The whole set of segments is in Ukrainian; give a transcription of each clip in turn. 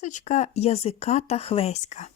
Сочка язика та хвеська.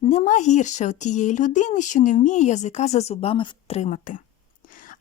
Нема гірше от тієї людини, що не вміє язика за зубами втримати.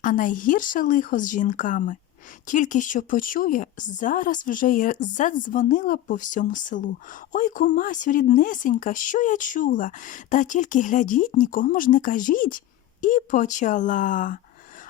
А найгірше лихо з жінками. Тільки що почує, зараз вже й задзвонила по всьому селу. Ой, кумасю, ріднесенька, що я чула? Та тільки глядіть, нікому ж не кажіть. І почала.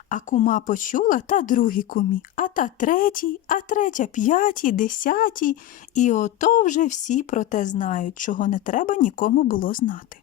А кума почула та другій кумі, а та третій, а третя п'ятій, десятій. І ото вже всі про те знають, чого не треба нікому було знати.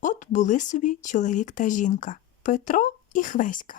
От були собі чоловік та жінка Петро і Хвеська.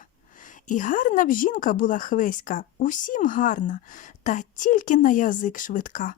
І гарна б жінка була Хвеська, усім гарна, та тільки на язик швидка.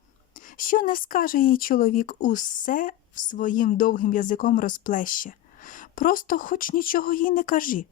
Що не скаже їй чоловік, усе своїм довгим язиком розплеще. Просто хоч нічого їй не кажи.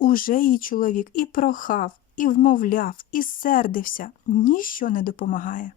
Уже їй чоловік і прохав, і вмовляв, і сердився, ніщо не допомагає.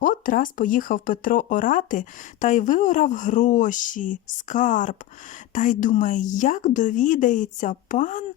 От раз поїхав Петро орати та й виорав гроші, скарб, та й думає, як довідається пан,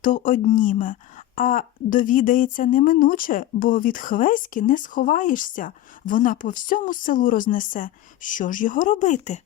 то одніме, а довідається неминуче, бо від хвеськи не сховаєшся, вона по всьому селу рознесе. Що ж його робити?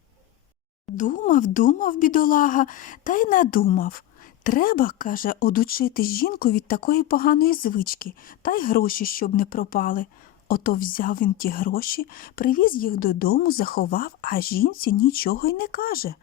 Думав, думав, бідолага, та й надумав. Треба, каже, одучити жінку від такої поганої звички, та й гроші, щоб не пропали. Ото взяв він ті гроші, привіз їх додому, заховав, а жінці нічого й не каже.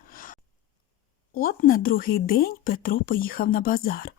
От на другий день Петро поїхав на базар,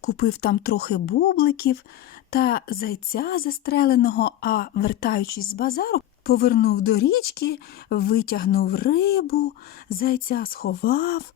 купив там трохи бубликів та зайця застреленого, а, вертаючись з базару, повернув до річки, витягнув рибу, зайця сховав.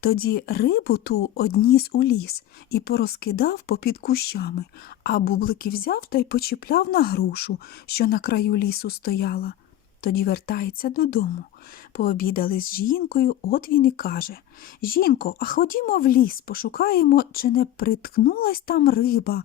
Тоді рибу ту одніс у ліс і порозкидав попід кущами, а бублики взяв та й почіпляв на грушу, що на краю лісу стояла. Тоді вертається додому. Пообідали з жінкою, от він і каже Жінко, а ходімо в ліс, пошукаємо, чи не приткнулась там риба,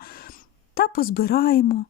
та позбираємо.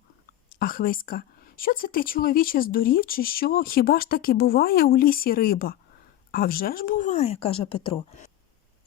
А Хвеська, що це ти, чоловіче, здурів, чи що? Хіба ж таки буває у лісі риба? А вже ж буває, каже Петро.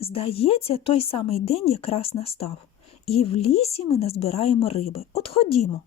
Здається, той самий день якраз настав, і в лісі ми назбираємо риби. От ходімо.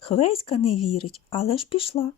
Хвеська не вірить, але ж пішла.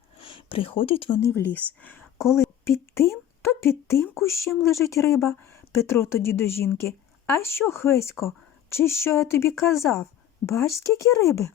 Приходять вони в ліс. Коли під тим, то під тим кущем лежить риба. Петро тоді до жінки. А що, Хвесько, чи що я тобі казав? Бач, скільки риби?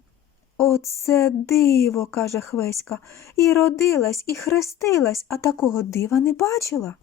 Оце диво, каже Хвеська, і родилась, і хрестилась, а такого дива не бачила.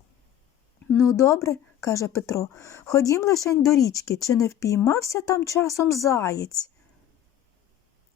Ну, добре, каже Петро, ходім лишень до річки, чи не впіймався там часом заєць.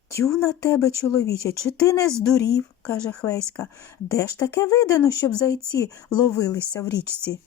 Тю на тебе, чоловіче, чи ти не здурів, каже Хвеська. Де ж таке видано, щоб зайці ловилися в річці?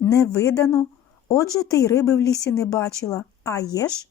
Не видано. Отже, ти й риби в лісі не бачила, а є ж?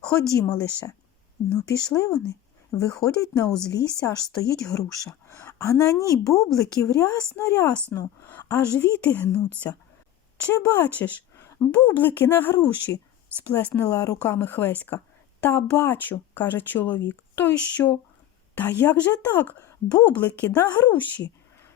Ходімо лише. Ну, пішли вони. Виходять на узлісся, аж стоїть груша, а на ній бубликів рясно-рясно, аж віти гнуться. Чи бачиш, бублики на груші? сплеснула руками Хвеська. Та бачу, каже чоловік. То й що? Та як же так? Бублики на груші.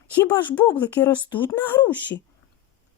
Хіба ж бублики ростуть на груші?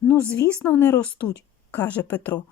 Ну, звісно, не ростуть, каже Петро.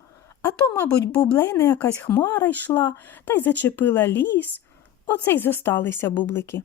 А то, мабуть, бублейна якась хмара йшла та й зачепила ліс. Оце й зосталися бублики.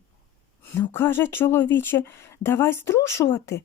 Ну, каже чоловіче, давай струшувати.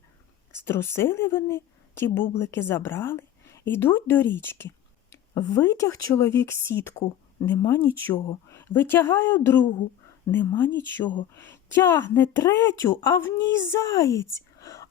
Струсили вони, ті бублики забрали, йдуть до річки. Витяг чоловік сітку, нема нічого. Витягає другу, нема нічого. Тягне третю, а в ній заєць.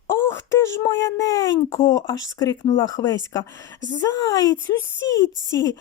Ох ти ж моя ненько, аж скрикнула Хвеська. Заєць у сітці.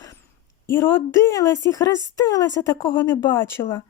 І родилась, і хрестилася, такого не бачила.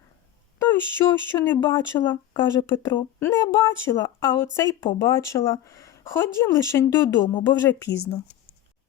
То й що, що не бачила, каже Петро. Не бачила, а оце й побачила. Ходім лишень додому, бо вже пізно.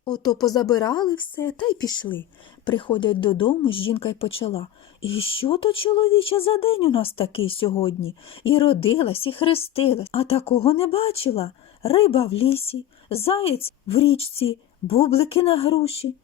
Ото позабирали все та й пішли. Приходять додому, жінка й почала. І що то, чоловіче, за день у нас такий сьогодні? І родилась, і хрестилась, а такого не бачила. Риба в лісі, заєць в річці, бублики на груші.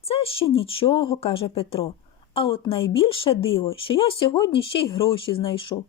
Це ще нічого, каже Петро. А от найбільше диво, що я сьогодні ще й гроші знайшов.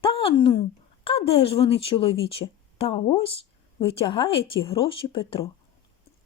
Та ну, а де ж вони, чоловіче? Та ось витягає ті гроші Петро.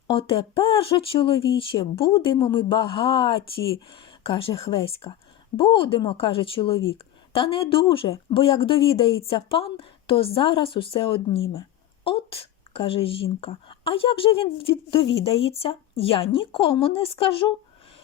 Отепер же, чоловіче, будемо ми багаті, каже Хвеська. Будемо, каже чоловік, та не дуже, бо як довідається пан, то зараз усе одніме. От, каже жінка, а як же він довідається? Я нікому не скажу.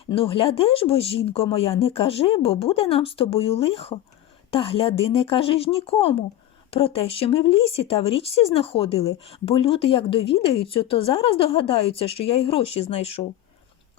Ну, глядиш, бо, жінко моя, не кажи, бо буде нам з тобою лихо. Та гляди, не кажи ж нікому. Про те, що ми в лісі та в річці знаходили, бо люди, як довідаються, то зараз догадаються, що я й гроші знайшов.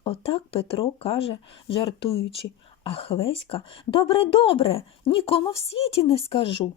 Отак Петро каже, жартуючи, а Хвеська добре, добре, нікому в світі не скажу.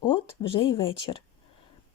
От вже й вечір.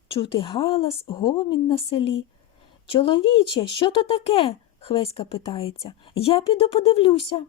Чути галас, гомін на селі. Чоловіче, що то таке? Хвеська питається. Я піду подивлюся.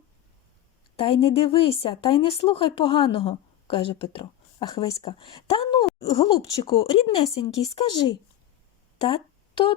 Та й не дивися, та й не слухай поганого, каже Петро. А Хвеська. Та ну, голубчику, ріднесенький, скажи. Та то,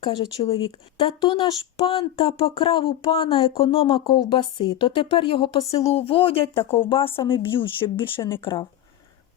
каже чоловік, та то наш пан та покрав у пана економа ковбаси, то тепер його по селу водять та ковбасами б'ють, щоб більше не крав.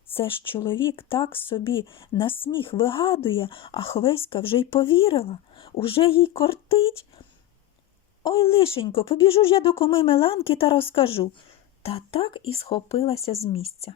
Це ж чоловік так собі на сміх вигадує, а Хвеська вже й повірила, уже їй кортить. Ой, лишенько, побіжу ж я до коми Меланки та розкажу. Та так і схопилася з місця.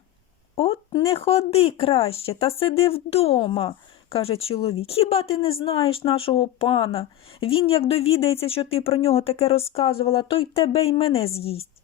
От не ходи краще, та сиди вдома, каже чоловік. Хіба ти не знаєш нашого пана? Він, як довідається, що ти про нього таке розказувала, то й тебе й мене з'їсть.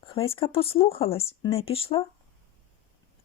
Хвеська послухалась, не пішла.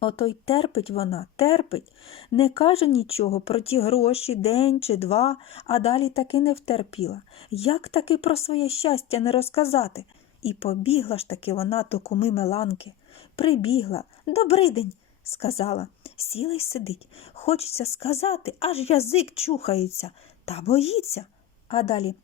Ото й терпить вона, терпить, не каже нічого про ті гроші, день чи два, а далі таки не втерпіла. Як таки про своє щастя не розказати? І побігла ж таки вона до куми Меланки. Прибігла. «Добрий день», – сказала. Сіла й сидить. Хочеться сказати, аж язик чухається, та боїться. А далі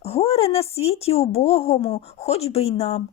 горе на світі убогому, хоч би й нам.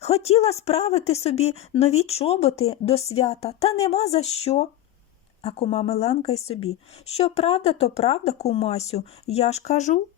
Хотіла справити собі нові чоботи до свята, та нема за що. А кума Меланка й собі. Що правда, то правда, кумасю, я ж кажу.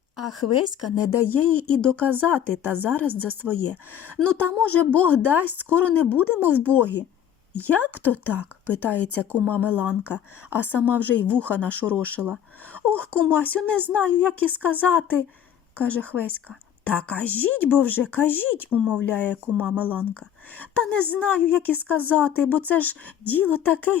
А Хвеська не дає їй і доказати та зараз за своє. Ну, та, може, Бог дасть, скоро не будемо в богі. Як то так? питається кума Меланка, а сама вже й вуха нашорошила. Ох, кумасю, не знаю, як і сказати, каже Хвеська. Та кажіть бо вже, кажіть, умовляє кума Меланка. Та не знаю, як і сказати, бо це ж діло таке,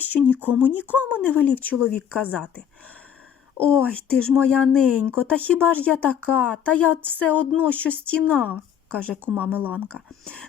що нікому нікому не велів чоловік казати. Ой, ти ж моя ненько, та хіба ж я така, та я все одно, що стіна, каже кума Меланка.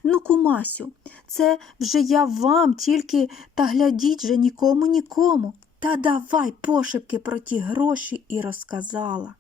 Ну, кумасю, це вже я вам тільки та глядіть же нікому нікому. Та давай пошепки про ті гроші і розказала.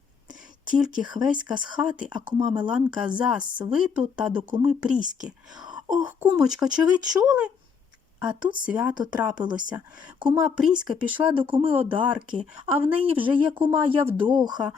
Тільки Хвеська з хати, а кума Меланка за свиту та до куми Пріськи. Ох, кумочка, чи ви чули? А тут свято трапилося. Кума Пріська пішла до куми Одарки, а в неї вже є кума Явдоха.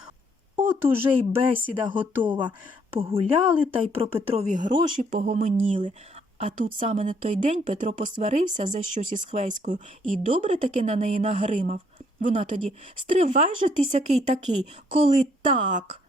От уже й бесіда готова. Погуляли та й про Петрові гроші погомоніли. А тут саме на той день Петро посварився за щось із Хвеською і добре таки на неї нагримав. Вона тоді стривай же ти сякий такий, коли так.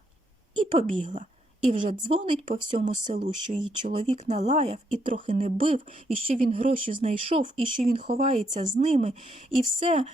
І побігла. І вже дзвонить по всьому селу, що її чоловік налаяв і трохи не бив, і що він гроші знайшов, і що він ховається з ними, і все.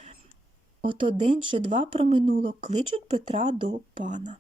Ото день чи два проминуло, кличуть Петра до пана.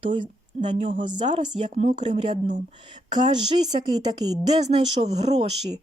Той на нього зараз, як мокрим рядном. Кажи сякий такий, де знайшов гроші?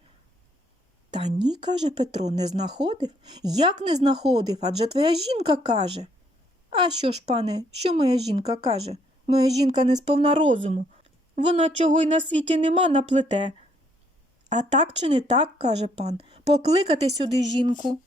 Та ні, каже Петро, не знаходив. Як не знаходив? Адже твоя жінка каже. А що ж, пане, що моя жінка каже? Моя жінка не сповна розуму. Вона чого й на світі нема наплете. А так чи не так, каже пан, покликати сюди жінку.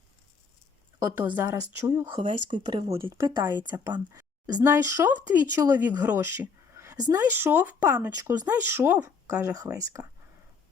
Ото зараз чую, хвеську й приводять. Питається пан. Знайшов твій чоловік гроші? Знайшов, паночку, знайшов, каже Хвеська.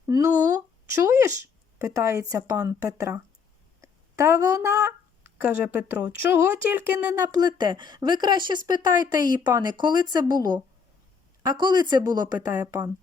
Ну, чуєш? питається пан Петра. Та вона, каже Петро, чого тільки не наплете. Ви краще спитайте її, пане, коли це було. А коли це було? питає пан.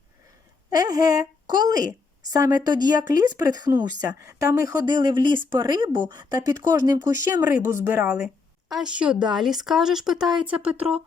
Еге, коли? Саме тоді, як ліс притхнувся, та ми ходили в ліс по рибу та під кожним кущем рибу збирали. А що далі скажеш? питається Петро.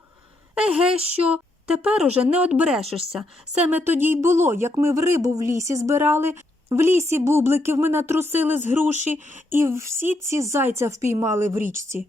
Еге, що? Тепер уже не одбрешешся. Саме тоді й було, як ми в рибу в лісі збирали, в лісі бубликів ми натрусили з груші, і всі ці зайця впіймали в річці.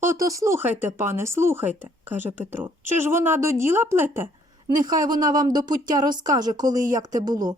Ото слухайте, пане, слухайте, каже Петро. Чи ж вона до діла плете? Нехай вона вам до пуття розкаже, коли і як те було.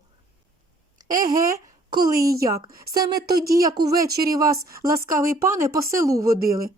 Еге, Коли і як? Саме тоді, як увечері вас, ласкавий пане, по селу водили.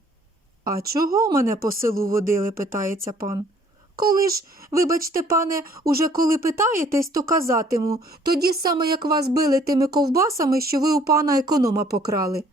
А чого мене по селу водили? питається пан. Коли ж, вибачте, пане, уже коли питаєтесь, то казатиму, тоді саме як вас били тими ковбасами, що ви у пана економа покрали.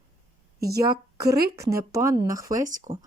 Як крикне пан на хвеську.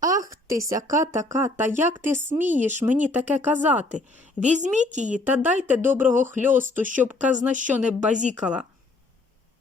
Ах ти сяка така, та як ти смієш мені таке казати? Візьміть її та дайте доброго хльосту, щоб казна що не базікала.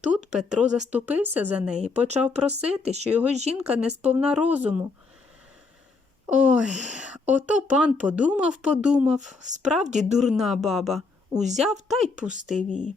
Тут Петро заступився за неї, почав просити, що його жінка не сповна розуму. Ото пан подумав, подумав, справді дурна баба, узяв та й пустив її.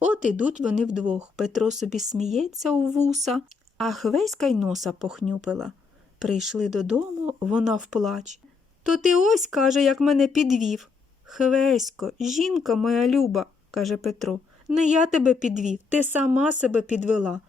От ідуть вони вдвох. Петро собі сміється у вуса, а Хвеська й носа похнюпила. Прийшли додому, вона вплач. То ти ось, каже, як мене підвів. Хвесько, жінка моя люба, каже Петро, не я тебе підвів, ти сама себе підвела.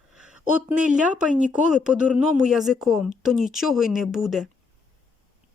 От не ляпай ніколи по дурному язиком, то нічого й не буде.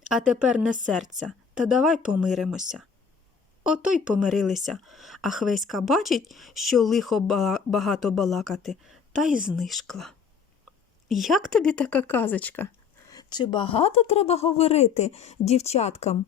А тепер не серця, та давай помиримося. Ото й помирилися, а Хвеська бачить, що лихо багато балакати, та й знишкла. Як тобі така казочка? Чи багато треба говорити дівчаткам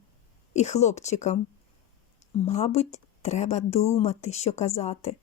і хлопчикам? Мабуть, треба думати, що казати.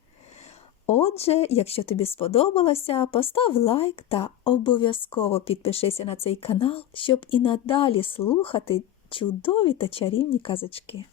Отже, якщо тобі сподобалося, постав лайк та обов'язково підпишися на цей канал, щоб і надалі слухати чудові та чарівні казочки.